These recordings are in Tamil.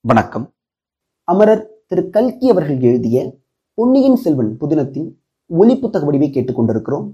வணக்கம். அமரர் திரு. கல்கி அவர்கள் எழுதிய பொன்னியின் செல்வன் புதினத்தின் ஒலி புத்தக வடிவை கேட்டுக்கொண்டிருக்கிறோம்.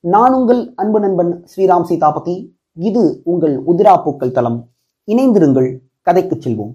நான் உங்கள் அன்பு நண்பன் ஸ்ரீராம் சீதாபதி. இது உங்கள் உதிரா பூக்கள் தளம். இணைந்திருங்கள் கதைக்கு செல்வோம்.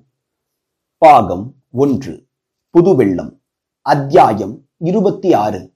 பாகம் ஒன்று புது வெள்ளம் அத்தியாயம் இருபத்தி ஆறு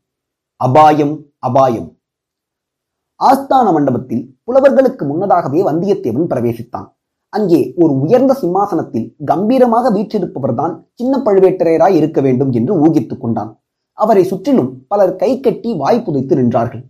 அபாயம் அபாயம். ஆஸ்தான மண்டபத்தில் புலவர்களுக்கு முன்னதாகவே வந்தியத்தேவன் பிரவேசித்தான். அங்கே ஒரு உயர்ந்த சிம்மாசனத்தில் கம்பீரமாக வீற்றிருப்பவர்தான் சின்ன பழுவேட்டரையராய் இருக்க வேண்டும் என்று ஊகித்துக் கொண்டான். அவரை சுற்றிலும் பலர் கை கட்டி வாய் புதைத்து நின்றார்கள்.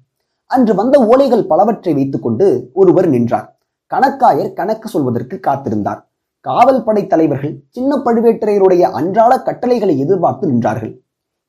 அன்று வந்த ஓலைகள் பலவற்றை வைத்துக்கொண்டு ஒருவர் நின்றார். கணக்காயர் கணக்கு சொல்வதற்கு காத்திருந்தார். காவல் படை தலைவர்கள் சின்ன பழுவேட்டரையருடைய அன்றாட கட்டளைகளை எதிர்பார்த்து நின்றார்கள்.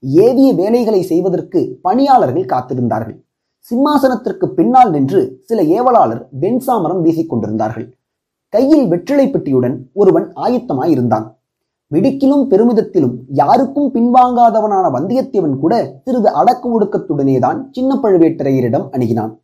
ஏவிய வேலைகளை செய்வதற்கு பணியாளர்கள் காத்திருந்தார்கள். சிம்மாசனத்திற்கு பின்னால் நின்று சில ஏவலாளர் வெண்சாமரம் வீசிக் கொண்டிருந்தார்கள் கையில் வெற்றிலை பெட்டியுடன் ஒருவன் ஆயத்தமாயிருந்தான். மிடுக்கிலும் பெருமிதத்திலும் யாருக்கும் பின்வாங்காதவனான வந்தியத்தேவன் கூட சிறிது அடக்க ஒடுக்கத்துடனேதான் சின்ன பழுவேட்டரையரிடம் அணுகினான்.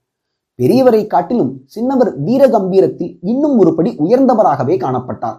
பெரியவரை காட்டிலும் சின்னவர் வீரகம்பீரத்தில் இன்னும் ஒருபடி உயர்ந்தவராகவே காணப்பட்டார்.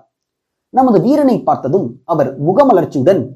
நமது வீரனை பார்த்ததும் அவர் முகமலர்ச்சியுடன்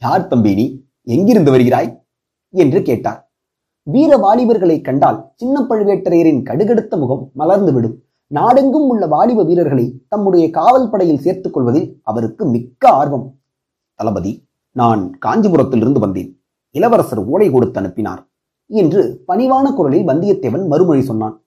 யார் தம்பி நீ எங்கிருந்து வருகிறாய்? என்று கேட்டார். வீர வாலிபர்களை கண்டால் சின்ன பழுவேட்டரையரின் கடுகடுத்த முகம் மலர்ந்துவிடும். நாடெங்கும் உள்ள வாலிப வீரர்களை தம்முடைய காவல் படையில் சேர்த்துக் கொள்வதில் அவருக்கு மிக்க ஆர்வம். தளபதி நான் காஞ்சிபுரத்திலிருந்து வந்தேன். இளவரசர் ஓலை கொடுத்து அனுப்பினார் என்று பணிவான குரலில் வந்தியத்தேவன் மறுமொழி சொன்னான்.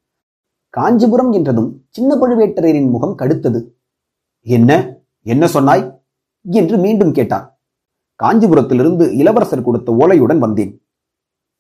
காஞ்சிபுரம் என்றதும் சின்ன பழுவேட்டரையரின் முகம் கடுத்தது. என்ன? என்ன சொன்னாய்? என்று மீண்டும் கேட்டார். காஞ்சிபுரத்திலிருந்து இளவரசர் கொடுத்த ஓலையுடன் வந்தேன்.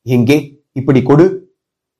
எங்கே? இப்படி கொடு.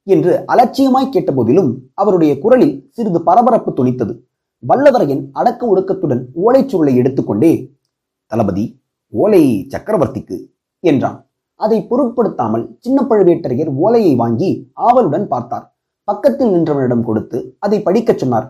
என்று அலட்சியமாய் கேட்டபோதிலும் அவருடைய குரலில் சிறிது பரபரப்பு துணித்தது வல்லவரையன் அடக்க ஒடுக்கத்துடன் ஓலைச்சுருளை எடுத்துக்கொண்டே தளபதி ஓலை சக்கரவர்த்திக்கு என்றான். அதை பொருட்படுத்தாமல் சின்ன பழுவேட்டரையர் ஓலையை வாங்கி ஆவலுடன் பார்த்தார். பக்கத்தில் நின்றவனிடம் கொடுத்து அதை படிக்கச் சொன்னார்.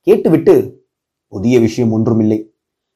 கேட்டுவிட்டு புதிய விஷயம் ஒன்றுமில்லை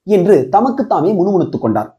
என்று தமக்குத்தாமே முணுமுணுத்துக் கொண்டார்.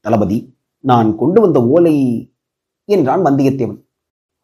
தளபதி நான் கொண்டு வந்த ஓலை என்றான் வந்தியத்தேவன்.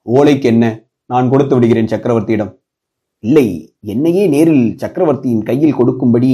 ஓலைக்கு என்ன? நான் கொடுத்து விடுகிறேன் சக்கரவர்த்தியிடம். இல்லை என்னையே நேரில் சக்கரவர்த்தியின் கையில் கொடுக்கும்படி.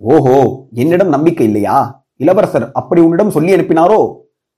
ஓஹோ என்னிடம் நம்பிக்கை இல்லையா? இளவரசர் அப்படி உன்னிடம் சொல்லி அனுப்பினாரோ?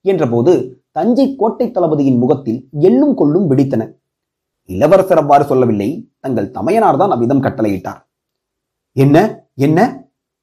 என்றபோது தஞ்சை கோட்டை தளபதியின் முகத்தில் எள்ளும் கொள்ளும் வெடித்தன. இளவரசர் அவ்வாறு சொல்லவில்லை. தங்கள் தமையனார் தான் அவ்விதம் கட்டளையிட்டார். என்ன என்ன?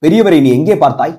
பெரியவரை நீ எங்கே பார்த்தாய்?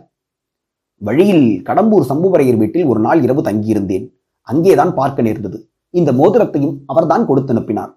வழியில் கடம்பூர் சம்புவரையர் வீட்டில் ஒரு நாள் இரவு தங்கியிருந்தேன். அங்கேதான் பார்க்க நேர்ந்தது. இந்த மோதிரத்தையும் அவர்தான் கொடுத்து அனுப்பினார்.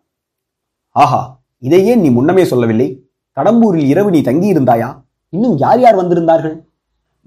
ஆஹா இதையே நீ முன்னமே சொல்லவில்லை? கடம்பூரில் இரவு நீ தங்கியிருந்தாயா? இன்னும் யார் யார் வந்திருந்தார்கள்?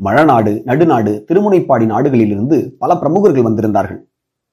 மழநாடு நடுநாடு திருமுனைப்பாடி நாடுகளிலிருந்து பல பிரமுகர்கள் வந்திருந்தார்கள்.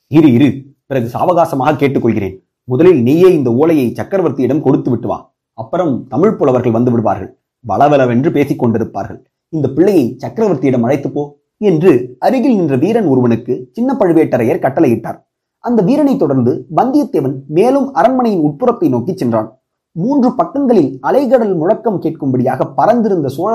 இரு இரு பிறகு சாவகாசமாக கேட்டுக்கொள்கிறேன். முதலில் நீயே இந்த ஓலையை சக்கரவர்த்தியிடம் கொடுத்து விட்டு வா. அப்புறம் தமிழ் புலவர்கள் வந்து விடுவார்கள். வளவளவென்று பேசிக் கொண்டிருப்பார்கள். இந்த பிள்ளையை சக்கரவர்த்தியிடம் அழைத்து போ என்று அருகில் நின்ற வீரன் ஒருவனுக்கு சின்ன பழுவேட்டரையர் கட்டளையிட்டார். அந்த வீரனை தொடர்ந்து வந்தியத்தேவன் மேலும் அரண்மனையின் உட்புறத்தை நோக்கி சென்றான். மூன்று பக்கங்களில் அலைகடல் முழக்கம் கேட்கும்படியாக பறந்திருந்த சோழ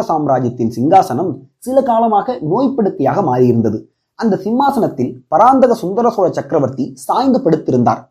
சாம்ராஜ்யத்தின் சிங்காசனம் சில காலமாக நோய்ப்படுத்தியாக மாறியிருந்தது. அந்த சிம்மாசனத்தில் பராந்தக சுந்தர சோழ சக்கரவர்த்தி சாய்ந்து படுத்திருந்தார்.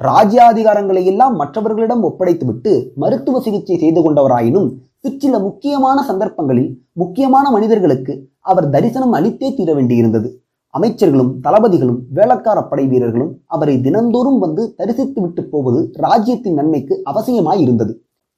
ராஜ்யாதிகாரங்களை எல்லாம் மற்றவர்களிடம் ஒப்படைத்துவிட்டு மருத்துவ சிகிச்சை செய்து கொண்டவராயினும் சிற்சில முக்கியமான சந்தர்ப்பங்களில் முக்கியமான மனிதர்களுக்கு அவர் தரிசனம் அளித்தே தீர வேண்டியிருந்தது. அமைச்சர்களும் தளபதிகளும் வேளக்கார படை வீரர்களும் அவரை தினந்தோறும் வந்து தரிசித்து விட்டு போவது ராஜ்யத்தின் நன்மைக்கு அவசியமாயிருந்தது.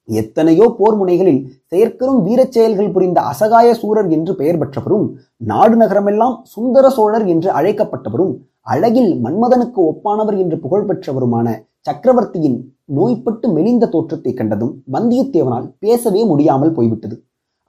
எத்தனையோ போர் முனைகளில் செயற்கரும் வீரச் செயல்கள் புரிந்த அசகாய சூரர் என்று பெயர் பெற்றவரும் நாடு நகரமெல்லாம் சுந்தர சோழர் என்று அழைக்கப்பட்டவரும் அழகில் மன்மதனுக்கு ஒப்பானவர் என்று புகழ் பெற்றவருமான சக்கரவர்த்தியின் நோய்பட்டு மெலிந்த தோற்றத்தை கண்டதும் வந்தியத்தேவனால் பேசவே முடியாமல் போய்விட்டது.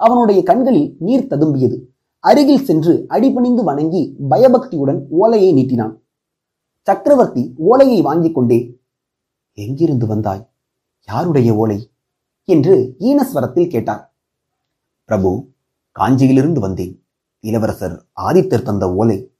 அவனுடைய கண்களில் நீர் ததும்பியது. அருகில் சென்று அடிபணிந்து வணங்கி பயபக்தியுடன் ஓலையை நீட்டினான். சக்கரவர்த்தி ஓலையை வாங்கிக் கொண்டே எங்கிருந்து வந்தாய்? யாருடைய ஓலை? என்று ஈனஸ்வரத்தில் கேட்டார். பிரபு காஞ்சியிலிருந்து வந்தேன். இளவரசர் ஆதித்தர் தந்த ஓலை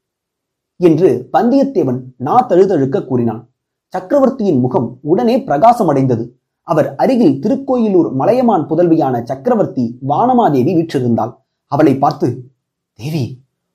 என்று வந்தியத்தேவன் நா தழுதழுக்க கூறினான். சக்கரவர்த்தியின் முகம் உடனே பிரகாசமடைந்தது. அவர் அருகில் திருக்கோயிலூர் மலையமான் புதல்வியான சக்கரவர்த்தி வானமாதேவி வீற்றிருந்தாள். அவளை பார்த்து தேவி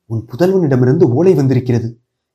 உன் புதல்வனிடமிருந்து ஓலை வந்திருக்கிறது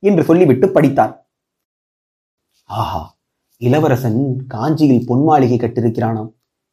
என்று சொல்லிவிட்டு படித்தார் ஆஹா இளவரசன் காஞ்சியில் பொன் மாளிகை கட்டிருக்கிறானாம்.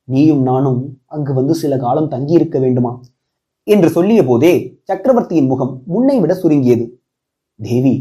நீயும் நானும் அங்கு வந்து சில காலம் தங்கியிருக்க வேண்டுமா? என்று சொல்லிய போதே சக்கரவர்த்தியின் முகம் முன்னை விட சுருங்கியது. தேவி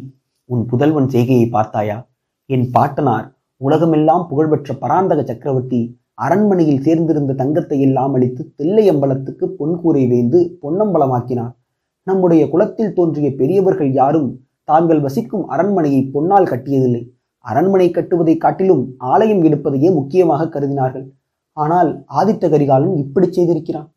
உன் புதல்வன் செய்கையை பார்த்தாயா? என் பாட்டனார் உலகமெல்லாம் புகழ்பெற்ற பராந்தக சக்கரவர்த்தி அரண்மனையில் சேர்ந்திருந்த தங்கத்தை எல்லாம் அளித்து தில்லையம்பலத்துக்கு பொன்கூரை வேந்து பொன்னம்பலமாக்கினார். நம்முடைய குலத்தில் தோன்றிய பெரியவர்கள் யாரும் தாங்கள் வசிக்கும் அரண்மனையை பொன்னால் கட்டியதில்லை. அரண்மனை கட்டுவதை காட்டிலும் ஆலயம் எடுப்பதையே முக்கியமாக கருதினார்கள். ஆனால் ஆதித்த கரிகாலன் இப்படி செய்திருக்கிறான்.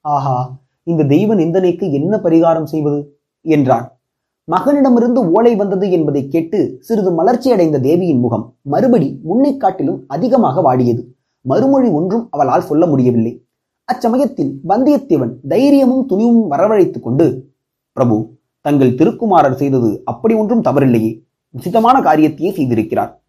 ஆஹா இந்த தெய்வ நிந்தனைக்கு என்ன பரிகாரம் செய்வது? என்றான். மகனிடமிருந்து ஓலை வந்தது என்பதை கேட்டு சிறிது மலர்ச்சி அடைந்த தேவியின் முகம் மறுபடி முன்னை காட்டிலும் அதிகமாக வாடியது. மறுமொழி ஒன்றும் அவளால் சொல்ல முடியவில்லை. அச்சமயத்தில் வந்தியத்தேவன் தைரியமும் துணிவும் வரவழைத்துக் கொண்டு பிரபு தங்கள் திருக்குமாரர் செய்தது அப்படி ஒன்றும் தவறில்லையே. உசிதமான காரியத்தையே செய்திருக்கிறார்.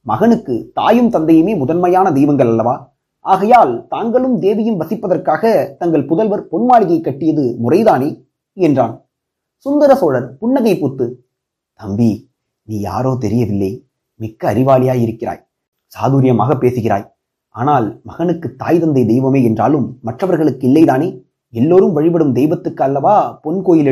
மகனுக்கு தாயும் தந்தையுமே முதன்மையான தெய்வங்கள் அல்லவா? ஆகையால் தாங்களும் தேவியும் வசிப்பதற்காக தங்கள் புதல்வர் பொன்மாளிகை கட்டியது முறைதானே? என்றான். சுந்தர சோழர் புன்னகை பூத்து தம்பி நீ யாரோ தெரியவில்லை. மிக்க அறிவாளியாய் இருக்கிறாய் சாதுரியமாக பேசுகிறாய். ஆனால் மகனுக்கு தாய் தந்தை தெய்வமே என்றாலும் மற்றவர்களுக்கு இல்லைதானே? எல்லோரும் வழிபடும் தெய்வத்துக்கு அல்லவா பொன் கோயில்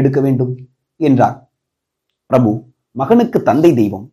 எடுக்க வேண்டும்? என்றார். பிரபு மகனுக்கு தந்தை தெய்வம்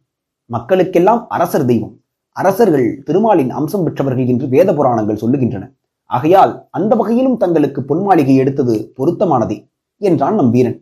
மக்களுக்கெல்லாம் அரசர் தெய்வம். அரசர்கள் திருமாலின் அம்சம் பெற்றவர்கள் என்று வேத புராணங்கள் சொல்லுகின்றன. ஆகையால் அந்த வகையிலும் தங்களுக்கு பொன்மாளிகை எடுத்தது பொருத்தமானதே என்றான் நம் வீரன்.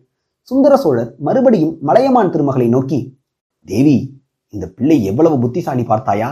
சுந்தர சோழர் மறுபடியும் மலையமான் திருமகளை நோக்கி தேவி இந்த பிள்ளை எவ்வளவு புத்திசாலி பார்த்தாயா?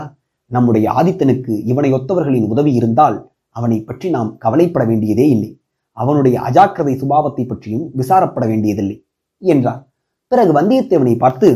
நம்முடைய ஆதித்தனுக்கு இவனை ஒத்தவர்களின் உதவி இருந்தால் அவனை பற்றி நாம் கவலைப்பட வேண்டியதே இல்லை. அவனுடைய அஜாக்கிரதை சுபாவத்தை பற்றியும் விசாரப்பட வேண்டியதில்லை என்றார் பிறகு வந்தியத்தேவனை பார்த்து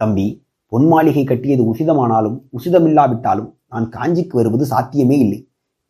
தம்பி பொன் மாளிகை கட்டியது உசிதமானாலும் உசிதமில்லாவிட்டாலும் நான் காஞ்சிக்கு வருவது சாத்தியமே இல்லை.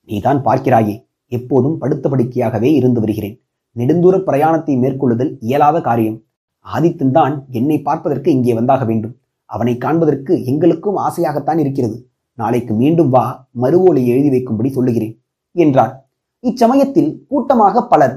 நீதான் பார்க்கிறாயே எப்போதும் படுத்த படுக்கையாகவே இருந்து வருகிறேன். நெடுந்தூர பிரயாணத்தை மேற்கொள்ளுதல் இயலாத காரியம். ஆதித்தன் தான் என்னை பார்ப்பதற்கு இங்கே வந்தாக வேண்டும். அவனை காண்பதற்கு எங்களுக்கும் ஆசையாகத்தான் இருக்கிறது. நாளைக்கு மீண்டும் வா மறுவோலை எழுதி வைக்கும்படி சொல்லுகிறேன் என்றார் இச்சமயத்தில் கூட்டமாக பலர்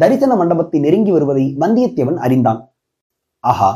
தரிசன மண்டபத்தை நெருங்கி வருவதை வந்தியத்தேவன் அறிந்தான். ஆஹா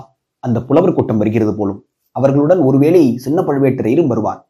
அந்த புலவர் கூட்டம் வருகிறது போலும். அவர்களுடன் ஒருவேளை சின்ன பழுவேட்டரையரும் வருவார்.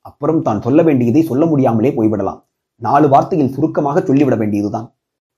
அப்புறம் தான் சொல்ல வேண்டியதை சொல்ல முடியாமலே போய்விடலாம். நாலு வார்த்தையில் சுருக்கமாக சொல்லிவிட வேண்டியதுதான்.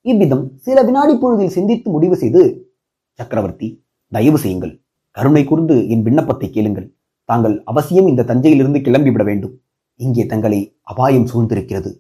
இவ்விதம் சில வினாடி பொழுதில் சிந்தித்து முடிவு செய்து சக்கரவர்த்தி தயவு செய்யுங்கள். கருணை கூர்ந்து என் விண்ணப்பத்தை கேளுங்கள். தாங்கள் அவசியம் இந்த தஞ்சையிலிருந்து கிளம்பிவிட வேண்டும். இங்கே தங்களை அபாயம் சூழ்ந்திருக்கிறது.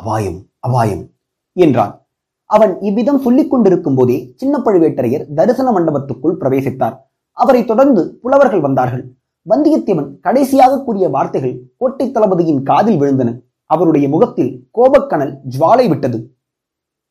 அபாயம் அபாயம் என்றான். அவன் இவ்விதம் சொல்லிக் கொண்டிருக்கும் போதே சின்ன பழுவேட்டரையர் தரிசன மண்டபத்துக்குள் பிரவேசித்தார். அவரை தொடர்ந்து புலவர்கள் வந்தார்கள். வந்தியத்தேவன் கடைசியாக கூறிய வார்த்தைகள் கோட்டை தளபதியின் காதில் விழுந்தன. அவருடைய முகத்தில் கோபக்கனல் ஜுவாலை விட்டது.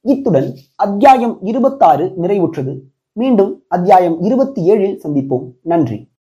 இத்துடன் அத்தியாயம் இருபத்தாறு நிறைவுற்றது. மீண்டும் அத்தியாயம் இருபத்தி ஏழில் சந்திப்போம். நன்றி.